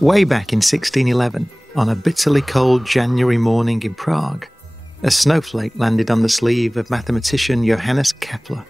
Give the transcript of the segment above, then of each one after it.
Way back in 1611, on a bitterly cold January morning in Prague, a snowflake landed on the sleeve of mathematician Johannes Kepler.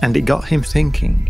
And it got him thinking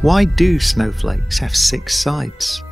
why do snowflakes have six sides?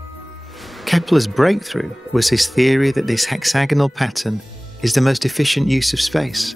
Kepler's breakthrough was his theory that this hexagonal pattern is the most efficient use of space.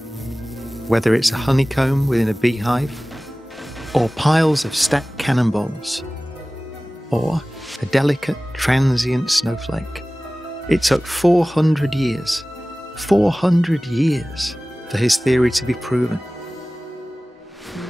Whether it's a honeycomb within a beehive, or piles of stacked cannonballs, or a delicate, transient snowflake. It took 400 years, 400 years for his theory to be proven.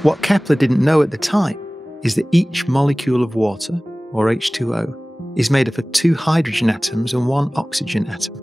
What Kepler didn't know at the time is that each molecule of water, or H2O, is made up of two hydrogen atoms and one oxygen atom.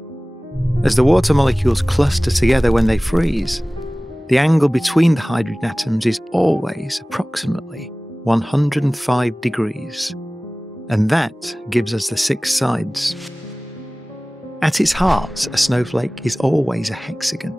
As the water molecules cluster together when they freeze, the angle between the hydrogen atoms is always approximately 105 degrees and that gives us the six sides. At its heart, a snowflake is always a hexagon,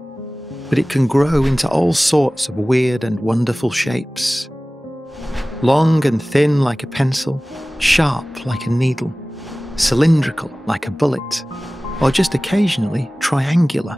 but it can grow into all sorts of weird and wonderful shapes. Long and thin like a pencil, sharp like a needle, cylindrical like a bullet, or just occasionally triangular.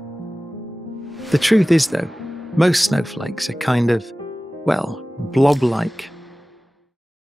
The truth is, though, most snowflakes are kind of, well, blob like